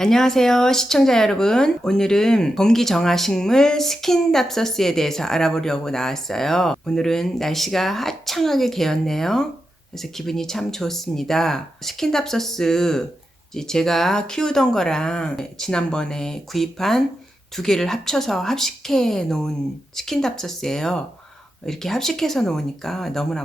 안녕하세요 시청자 여러분. 오늘은 공기정화식물 스킨답서스에 대해서 알아보려고 나왔어요. 오늘은 날씨가 화창하게 개었네요. 그래서 기분이 참 좋습니다. 스킨답서스 제가 키우던 거랑 지난번에 구입한 두 개를 합쳐서 합식해 놓은 스킨답서스예요. 이렇게 합식해서 놓으니까 너무나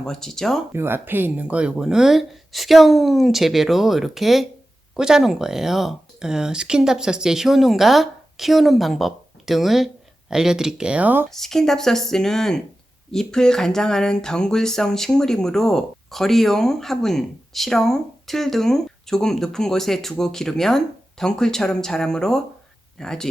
멋지죠? 이 앞에 있는 거 요거는 수경 재배로 이렇게 꽂아 놓은 거예요. 어, 스킨답서스의 효능과 키우는 방법 등을 알려드릴게요. 스킨답서스는 잎을 간장하는 덩굴성 식물이므로 거리용 화분, 실ong, 틀등 조금 높은 곳에 두고 기르면 덩쿨처럼 자라므로 아주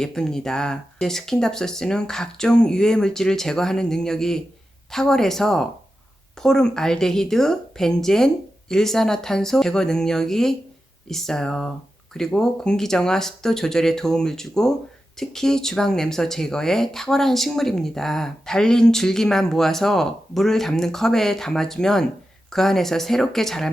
예쁩니다. 스킨답서스는 각종 유해 물질을 제거하는 능력이 탁월해서 포름 알데히드, 벤젠, 일산화탄소 제거 능력이 있어요. 그리고 공기정화 습도 조절에 도움을 주고 특히 주방 냄새 제거에 탁월한 식물입니다. 달린 줄기만 모아서 물을 담는 컵에 담아주면 그 안에서 새롭게 자랄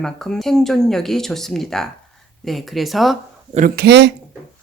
만큼 생존력이 좋습니다. 네, 그래서 이렇게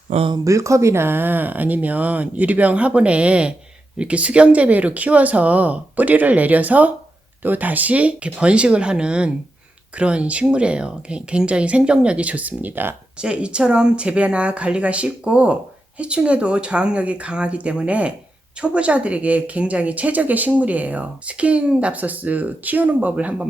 어, 물컵이나 아니면 유리병 화분에 이렇게 수경재배로 키워서 뿌리를 내려서 또 다시 이렇게 번식을 하는 그런 식물이에요. 개- 굉장히 생존력이 좋습니다. 이제 이처럼 재배나 관리가 쉽고 해충에도 저항력이 강하기 때문에 초보자들에게 굉장히 최적의 식물이에요. 스킨답서스 키우는 법을 한번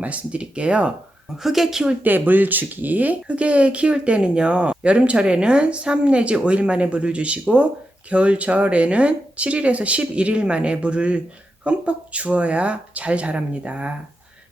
말씀드릴게요. 흙에 키울 때 물 주기. 흙에 키울 때는요, 여름철에는 3 내지 5일 만에 물을 주시고, 겨울철에는 7일에서 11일 만에 물을 흠뻑 주어야 잘 자랍니다.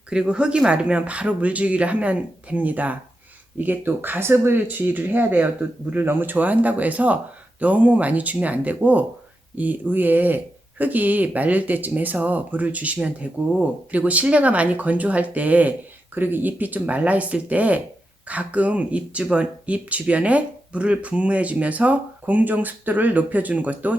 그리고 흙이 마르면 바로 물 주기를 하면 됩니다. 이게 또 가습을 주의를 해야 돼요. 또 물을 너무 좋아한다고 해서 너무 많이 주면 안 되고 이 위에 흙이 마를 때쯤 해서 물을 주시면 되고 그리고 실내가 많이 건조할 때 그리고 잎이 좀 말라 있을 때 가끔 잎 주변 잎 주변에 물을 분무해 주면서 공정 습도를 높여 주는 것도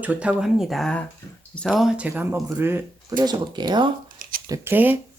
좋다고 합니다. 그래서 제가 한번 물을 뿌려 줘 볼게요. 이렇게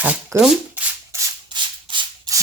가끔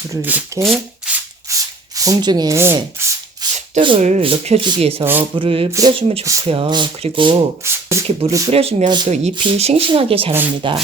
물을 이렇게 공중에 습도를 높여주기 위해서 물을 뿌려주면 좋고요. 그리고 이렇게 물을 뿌려주면 또 잎이 싱싱하게 자랍니다.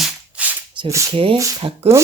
그래서 이렇게 가끔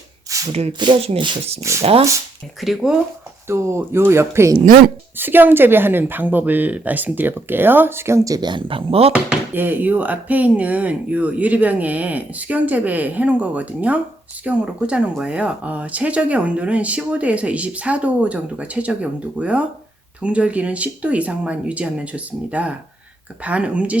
물을 뿌려주면 좋습니다. 네, 그리고 또 요 옆에 있는 수경 재배하는 방법을 말씀드려 볼게요. 수경 재배하는 방법. 예, 요 앞에 있는 요 유리병에 수경 재배 해 놓은 거거든요. 수경으로 꽂아 놓은 거예요. 어, 최적의 온도는 15도에서 24도 정도가 최적의 온도고요. 동절기는 10도 이상만 유지하면 좋습니다. 그 반음지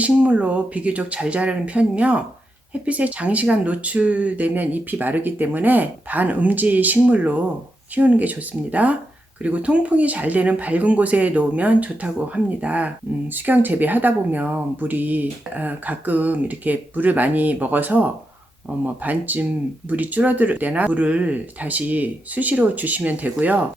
식물로 비교적 잘 자라는 편이며 햇빛에 장시간 노출되면 잎이 마르기 때문에 반음지 식물로 키우는 게 좋습니다. 그리고 통풍이 잘 되는 밝은 곳에 놓으면 좋다고 합니다. 음, 수경 재배하다 보면 물이 아, 가끔 이렇게 물을 많이 먹어서 어, 뭐 반쯤 물이 줄어들 때나 물을 다시 수시로 주시면 되고요.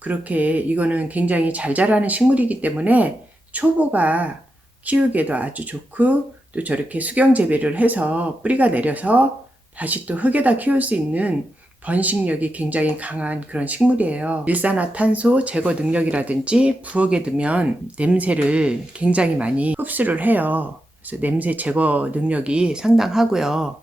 그렇게 이거는 굉장히 잘 자라는 식물이기 때문에 초보가 키우기에도 아주 좋고 또 저렇게 수경 재배를 해서 뿌리가 내려서 다시 또 흙에다 키울 수 있는 번식력이 굉장히 강한 그런 식물이에요. 일산화탄소 제거 능력이라든지 부엌에 두면 냄새를 굉장히 많이 흡수를 해요. 그래서 냄새 제거 능력이 상당하고요.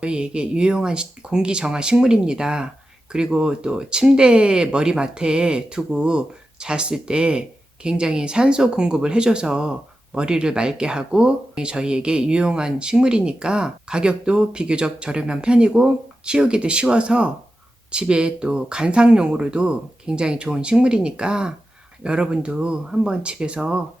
저희에게 유용한 시- 공기 정화 식물입니다. 그리고 또 침대 머리맡에 두고 잤을 때 굉장히 산소 공급을 해줘서 머리를 맑게 하고 저희에게 유용한 식물이니까 가격도 비교적 저렴한 편이고 키우기도 쉬워서 집에 또 간상용으로도 굉장히 좋은 식물이니까 여러분도 한번 집에서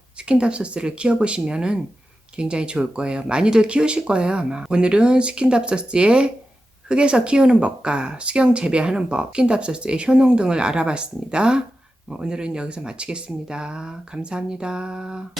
스킨답서스를 키워보시면은 굉장히 좋을 거예요. 많이들 키우실 거예요, 아마. 오늘은 스킨답서스의 흙에서 키우는 법과 수경 재배하는 법, 스킨답서스의 효능 등을 알아봤습니다. 어, 오늘은 여기서 마치겠습니다. 감사합니다.